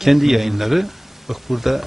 Kendi yayınları. Bak burada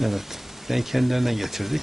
evet ben kendilerinden getirdik.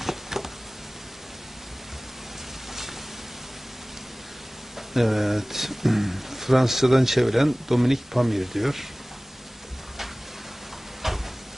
Evet. Fransızcadan çeviren Dominik Pamir diyor.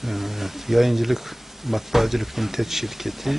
Evet. Yayıncılık, matbaacılık Vintage şirketi.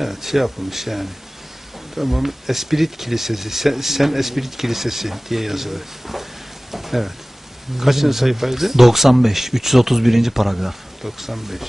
Evet şey yapılmış yani. Tamam. Esprit Kilisesi. Sen, Sen Esprit Kilisesi diye yazıyor. Evet. Kaçıncı sayfaydı? 95. 331. paragraf. 95.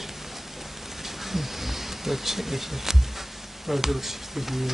Bak şey, şey. Arkalık şirketi gibi.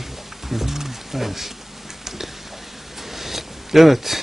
Evet. Evet.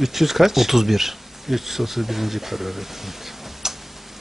300 kaç? 31. 331. paragraf. Evet.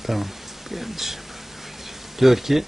Tamam. Diyor ki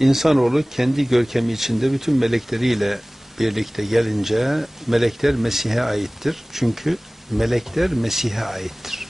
insanoğlu kendi görkemi içinde bütün melekleriyle birlikte gelince melekler Mesih'e aittir. Çünkü melekler Mesih'e aittir.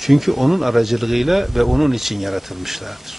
Çünkü onun aracılığıyla ve onun için yaratılmışlardır.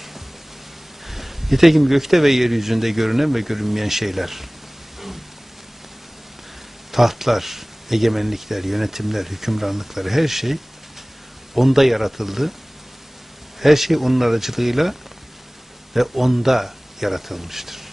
Nitekim gökte ve yeryüzünde görünen ve görünmeyen şeyler, tahtlar, egemenlikler, yönetimler, hükümranlıklar, her şey onda yaratıldı. Her şey onun aracılığıyla ve onda yaratılmıştır.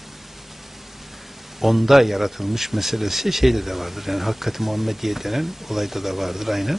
Onda yaratılmış meselesi şeyde de vardır. Yani Hakikat-ı Muhammediye denen olayda da vardır aynen.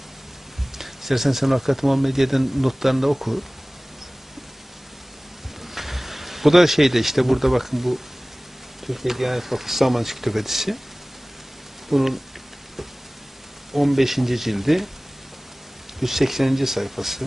İstersen sen Hakikat-ı Muhammediye'den notlarını da oku. Bu da şeyde işte burada bakın bu Türkiye Diyanet Vakfı Saman Kütüphanesi. Bunun 15. cildi 180. sayfası.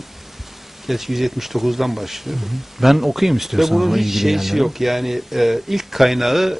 Gerçi 179'dan başlıyor. Ben okuyayım Ve istiyorsan. bunun o hiç şeysi yerleri. yok. Yani e, ilk kaynağı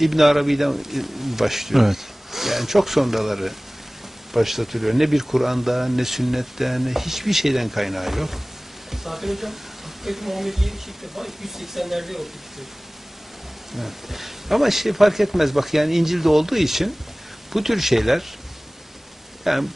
İbn Arabi'den e, başlıyor. Evet. Yani çok sonraları başlatılıyor. Ne bir Kur'an'da, ne sünnetten, ne hiçbir şeyden kaynağı yok. Zaten hocam Hakikaten Muhammediye'yi ilk defa 280'lerde ortaya çıkıyor. Ama şey fark etmez. Bak yani İncil'de olduğu için bu tür şeyler yani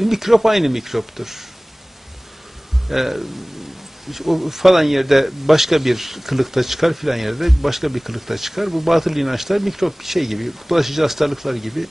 bir mikrop aynı mikroptur. Ee, o falan yerde başka bir kılıkta çıkar filan yerde başka bir kılıkta çıkar. Bu batıl inançlar mikrop bir şey gibi, bulaşıcı hastalıklar gibi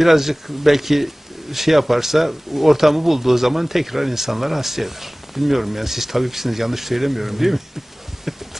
birazcık belki şey yaparsa ortamı bulduğu zaman tekrar insanları hasta eder. Bilmiyorum yani siz tabipsiniz yanlış söylemiyorum değil mi?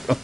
Tamam.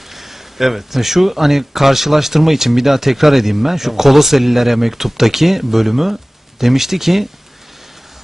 evet. Ve Şu hani karşılaştırma için bir daha tekrar edeyim ben. Şu Tamam. Koloselilere mektuptaki bölümü demişti ki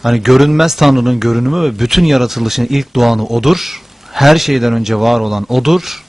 hani görünmez Tanrı'nın görünümü ve bütün yaratılışın ilk doğanı odur. Her şeyden önce var olan odur.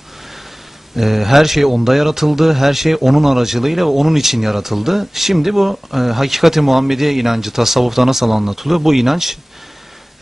Ee, her şey onda yaratıldı. Her şey onun aracılığıyla ve onun için yaratıldı. Şimdi bu e, hakikati Muhammediye inancı tasavvufta nasıl anlatılıyor? Bu inanç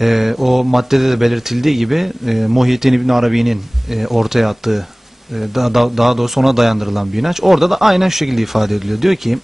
e, o maddede de belirtildiği gibi e, Muhyiddin İbn Arabi'nin e, ortaya attığı e, daha, daha, doğrusu ona dayandırılan bir inanç. Orada da aynen şu şekilde ifade ediliyor. Diyor ki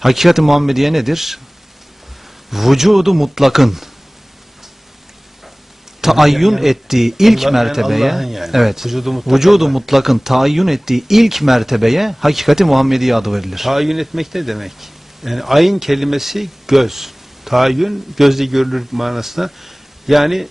hakikati Muhammediye nedir? Vücudu mutlakın taayyün Yani ettiği ilk Allah- mertebeye yani. evet Vücudu mutlak vücudu Allah. mutlakın taayyün ettiği ilk mertebeye hakikati Muhammediye adı verilir. Tayin etmek ne demek? Yani ayin kelimesi göz. Tayin gözle görülür manasına. Yani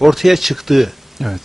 ortaya çıktığı Evet.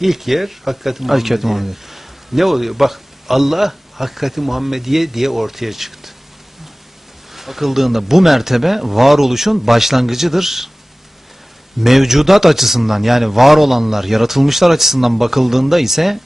ilk yer hakikati Muhammediye. Hakikati Muhammediye. Ne oluyor? Bak Allah hakikati Muhammediye diye ortaya çıktı. Bakıldığında bu mertebe varoluşun başlangıcıdır. Mevcudat açısından yani var olanlar, yaratılmışlar açısından bakıldığında ise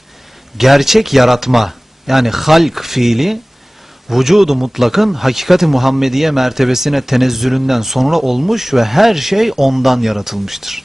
gerçek yaratma yani halk fiili vücudu mutlakın hakikati Muhammediye mertebesine tenezzülünden sonra olmuş ve her şey ondan yaratılmıştır.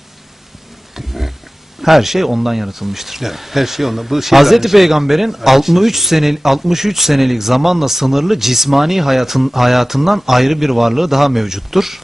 Her şey ondan yaratılmıştır. Yani her şey onda. Bu şey Hazreti şey. Peygamber'in Aynı 63 senelik 63 senelik zamanla sınırlı cismani hayatın hayatından ayrı bir varlığı daha mevcuttur.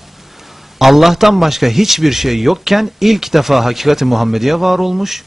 Allah'tan başka hiçbir şey yokken ilk defa hakikati Muhammediye var olmuş.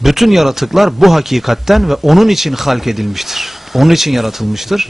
Bütün yaratıklar bu hakikatten ve onun için halk edilmiştir. Onun için yaratılmıştır.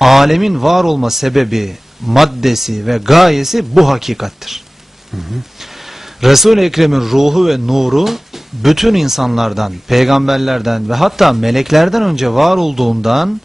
Alemin var olma sebebi, maddesi ve gayesi bu hakikattir. Resul-i Ekrem'in ruhu ve nuru bütün insanlardan, peygamberlerden ve hatta meleklerden önce var olduğundan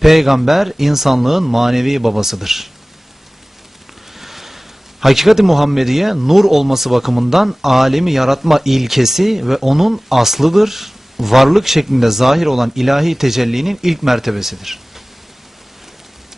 peygamber insanlığın manevi babasıdır. Hakikati Muhammediye nur olması bakımından alemi yaratma ilkesi ve onun aslıdır. Varlık şeklinde zahir olan ilahi tecellinin ilk mertebesidir.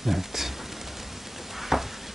Evet.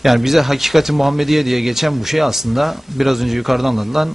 Yani bize hakikati Muhammediye diye geçen bu şey aslında biraz önce yukarıdan anlatılan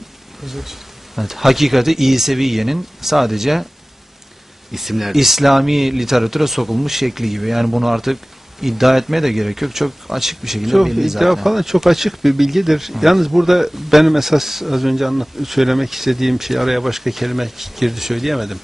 evet, hakikati İseviye'nin sadece İsimler. İslami literatüre sokulmuş şekli gibi. Yani bunu artık iddia etmeye de gerek yok. Çok açık bir şekilde Çok belli iddia zaten. falan çok açık bir bilgidir. Yalnız burada benim esas az önce anlat, söylemek istediğim şey araya başka kelime girdi söyleyemedim.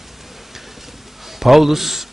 Paulus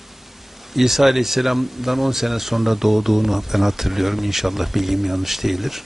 İsa Aleyhisselam'dan 10 sene sonra doğduğunu ben hatırlıyorum. İnşallah bilgim yanlış değildir.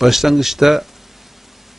Başlangıçta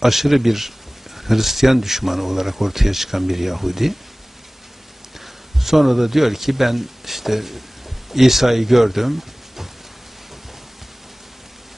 aşırı bir Hristiyan düşmanı olarak ortaya çıkan bir Yahudi. Sonra da diyor ki ben işte İsa'yı gördüm,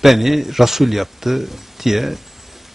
beni Resul yaptı diye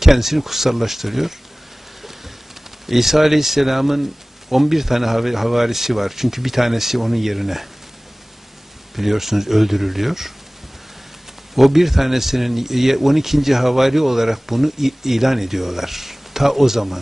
kendisini kutsallaştırıyor. İsa Aleyhisselam'ın 11 tane hav- havarisi var. Çünkü bir tanesi onun yerine biliyorsunuz öldürülüyor. O bir tanesinin ye- 12. havari olarak bunu ilan ediyorlar. Ta o zaman.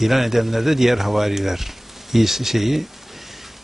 ilan edenler de diğer havariler. İyisi şeyi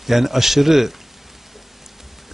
yani aşırı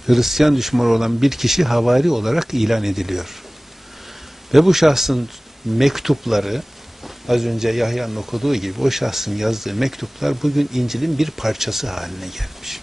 Hristiyan düşmanı olan bir kişi havari olarak ilan ediliyor. Ve bu şahsın mektupları az önce Yahya'nın okuduğu gibi o şahsın yazdığı mektuplar bugün İncil'in bir parçası haline gelmiş.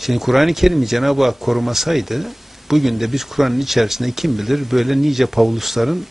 Şimdi Kur'an-ı Kerim'i Cenab-ı Hak korumasaydı bugün de biz Kur'an'ın içerisinde kim bilir böyle nice Pavlusların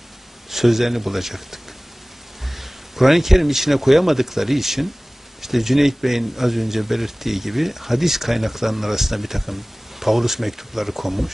sözlerini bulacaktık. Kur'an-ı Kerim içine koyamadıkları için işte Cüneyt Bey'in az önce belirttiği gibi hadis kaynaklarının arasında bir takım Paulus mektupları konmuş.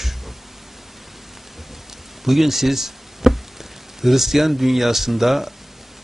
Bugün siz Hristiyan dünyasında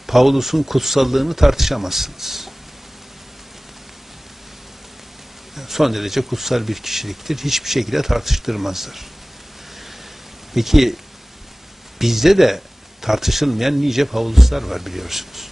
Paulus'un kutsallığını tartışamazsınız. Son derece kutsal bir kişiliktir. Hiçbir şekilde tartıştırmazlar. Peki bizde de tartışılmayan nice Pauluslar var biliyorsunuz.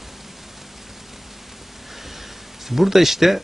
Burada işte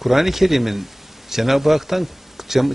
Kur'an-ı Kerim'in Cenab-ı Hak'tan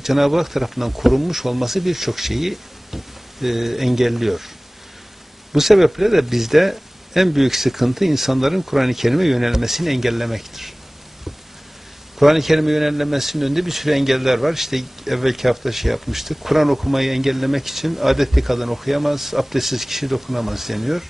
Cenab-ı Hak tarafından korunmuş olması birçok şeyi e, engelliyor. Bu sebeple de bizde en büyük sıkıntı insanların Kur'an-ı Kerim'e yönelmesini engellemektir. Kur'an-ı Kerim'e yönelmesinin önünde bir sürü engeller var. İşte evvelki hafta şey yapmıştık. Kur'an okumayı engellemek için adetli kadın okuyamaz, abdestsiz kişi dokunamaz deniyor.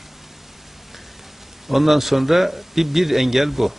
Ondan sonra bir, bir engel bu.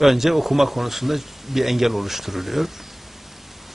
Önce okuma konusunda bir engel oluşturuluyor.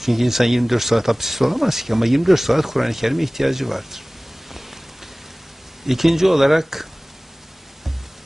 Çünkü insan 24 saat hapsiz olamaz ki ama 24 saat Kur'an-ı Kerim'e ihtiyacı vardır. İkinci olarak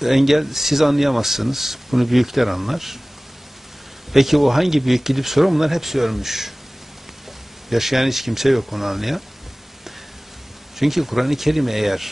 engel siz anlayamazsınız. Bunu büyükler anlar. Peki o hangi büyük gidip soruyor? Bunlar hepsi ölmüş. Yaşayan hiç kimse yok onu anlayan. Çünkü Kur'an-ı Kerim'i eğer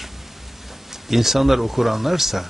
insanlar okur anlarsa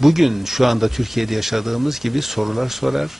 bugün şu anda Türkiye'de yaşadığımız gibi sorular sorar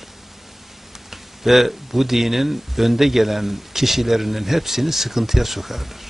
ve bu dinin önde gelen kişilerinin hepsini sıkıntıya sokarlar.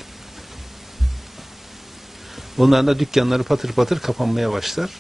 Bunların da dükkanları patır patır kapanmaya başlar.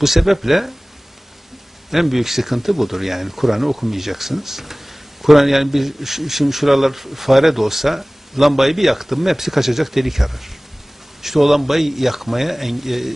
Bu sebeple en büyük sıkıntı budur yani. Kur'an'ı okumayacaksınız. Kur'an yani bir şimdi şuralar fare de olsa lambayı bir yaktım mı hepsi kaçacak delik arar. İşte o lambayı yakmaya e,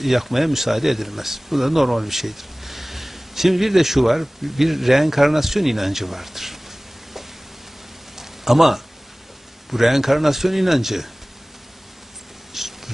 yakmaya müsaade edilmez. Bu da normal bir şeydir. Şimdi bir de şu var, bir reenkarnasyon inancı vardır. Ama bu reenkarnasyon inancı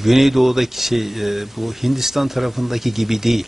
Güneydoğu'daki şey, e, bu Hindistan tarafındaki gibi değil.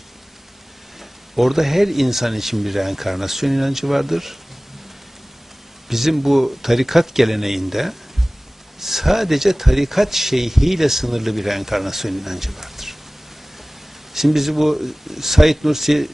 Orada her insan için bir reenkarnasyon inancı vardır. Bizim bu tarikat geleneğinde sadece tarikat şeyhiyle sınırlı bir reenkarnasyon inancı vardır. Şimdi bizi bu Said Nursi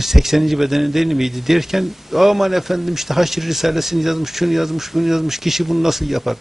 80. bedeni değil miydi derken aman efendim işte Haşr Risalesini yazmış, şunu yazmış, bunu yazmış, kişi bunu nasıl yapar?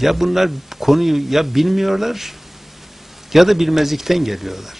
Ya bunlar konuyu ya bilmiyorlar ya da bilmezlikten geliyorlar.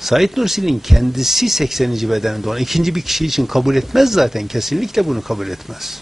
Said Nursi'nin kendisi 80. bedeninde olan ikinci bir kişi için kabul etmez zaten. Kesinlikle bunu kabul etmez.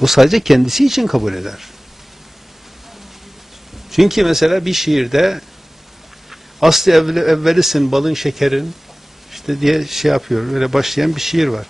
O sadece kendisi için kabul eder. Çünkü mesela bir şiirde aslı evveli, evvelisin balın şekerin işte diye şey yapıyor. Böyle başlayan bir şiir var.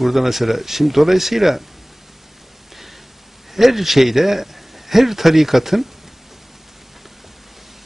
Burada mesela. Şimdi dolayısıyla her şeyde her tarikatın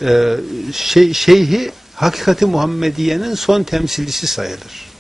e, şey, şeyhi hakikati Muhammediye'nin son temsilcisi sayılır.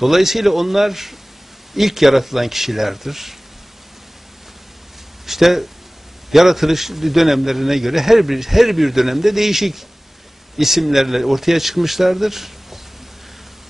Dolayısıyla onlar ilk yaratılan kişilerdir. İşte yaratılış dönemlerine göre her bir her bir dönemde değişik isimlerle ortaya çıkmışlardır.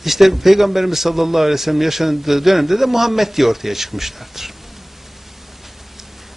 İşte Peygamberimiz sallallahu aleyhi ve sellem yaşadığı dönemde de Muhammed diye ortaya çıkmışlardır.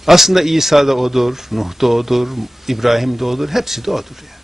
Aslında İsa da odur, Nuh da odur, İbrahim de odur, hepsi de odur yani.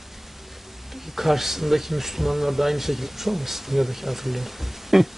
Karşısındaki Müslümanlar da aynı şekilde olmasın dünyadaki kafirler.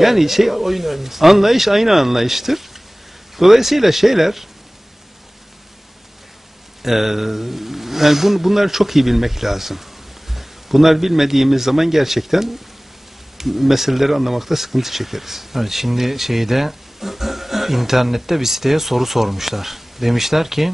Yani şey- oyun. Anlayış aynı anlayıştır. Dolayısıyla şeyler eee yani bun, bunları çok iyi bilmek lazım. Bunlar bilmediğimiz zaman gerçekten meseleleri anlamakta sıkıntı çekeriz. Evet, şimdi şeyde internette bir siteye soru sormuşlar. Demişler ki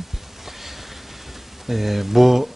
e, bu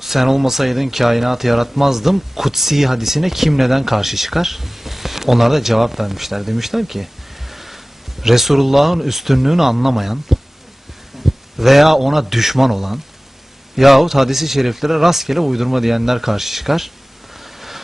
sen olmasaydın kainatı yaratmazdım. Kutsi hadisine kim neden karşı çıkar? Onlar da cevap vermişler. Demişler ki Resulullah'ın üstünlüğünü anlamayan veya ona düşman olan yahut hadisi şeriflere rastgele uydurma diyenler karşı çıkar.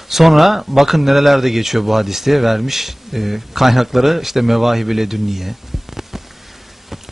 Sonra bakın nerelerde geçiyor bu hadis diye vermiş e, kaynakları işte Mevahib-i Ledünniye,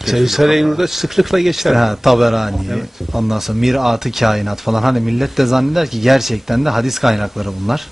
Sevsare Nur'da sıklıkla geçer. ha, Taberani, Evet. ondan sonra Mirat-ı Kainat falan. Hani millet de zanneder ki gerçekten de hadis kaynakları bunlar.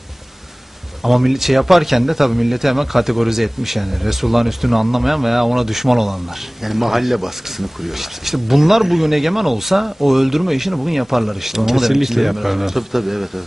Ama millet şey yaparken de tabii milleti hemen kategorize etmiş yani. Resulullah'ın üstünü anlamayan veya ona düşman olanlar. Yani mahalle baskısını kuruyorlar. İşte bunlar bugün egemen olsa o öldürme işini bugün yaparlar işte. Onu Kesinlikle yaparlar. Tabii tabii evet evet.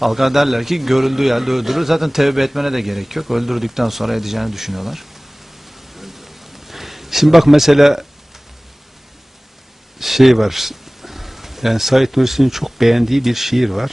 Halka derler ki görüldüğü yerde öldürür. Zaten tevbe etmene de gerek yok. Öldürdükten sonra edeceğini düşünüyorlar. Şimdi bak mesela şey var. Yani Said Nursi'nin çok beğendiği bir şiir var.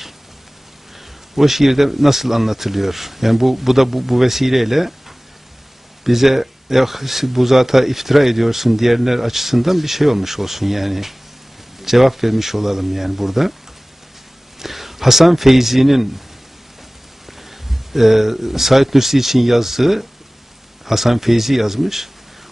O şiirde nasıl anlatılıyor? Yani bu bu da bu, bu vesileyle bize "Ya bu zata iftira ediyorsun diğerler açısından bir şey olmuş olsun yani. Cevap vermiş olalım yani burada. Hasan Feyzi'nin e, Said Nursi için yazdığı Hasan Feyzi yazmış.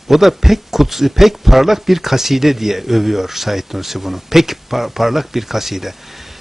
O da pek kutsu, pek parlak bir kaside diye övüyor Said Nursi bunu. Pek par- parlak bir kaside.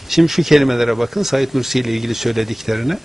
Şimdi şu kelimelere bakın Said Nursi ile ilgili söylediklerine.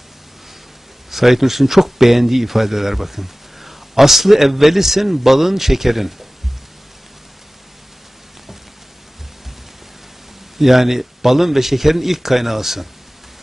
Said Nursi'nin çok beğendiği ifadeler bakın. Aslı evvelisin balın şekerin. Yani balın ve şekerin ilk kaynağısın.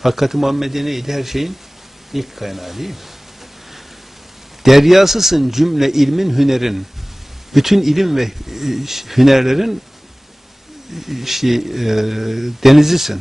Hakikati Muhammedi neydi? Her şeyin ilk kaynağı değil mi? Deryasısın cümle ilmin hünerin. Bütün ilim ve e, hünerlerin e, şey, e, denizisin.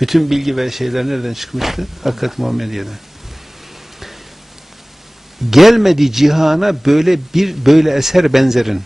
Bütün bilgi ve şeyler nereden çıkmıştı? Hakikat Muhammediye'den. Gelmedi cihana böyle bir böyle eser benzerin.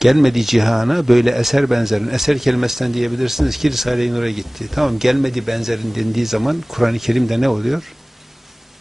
Gelmedi cihana böyle eser benzerin. Eser kelimesinden diyebilirsiniz ki Risale-i Nur'a gitti. Tamam gelmedi benzerin dendiği zaman Kur'an-ı Kerim'de ne oluyor?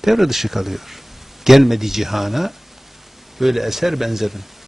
devre dışı kalıyor. Gelmedi cihana böyle eser benzerin.